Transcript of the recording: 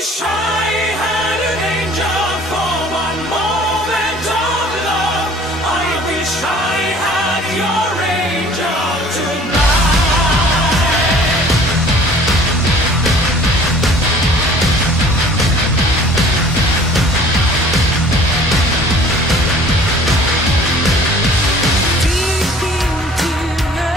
shine.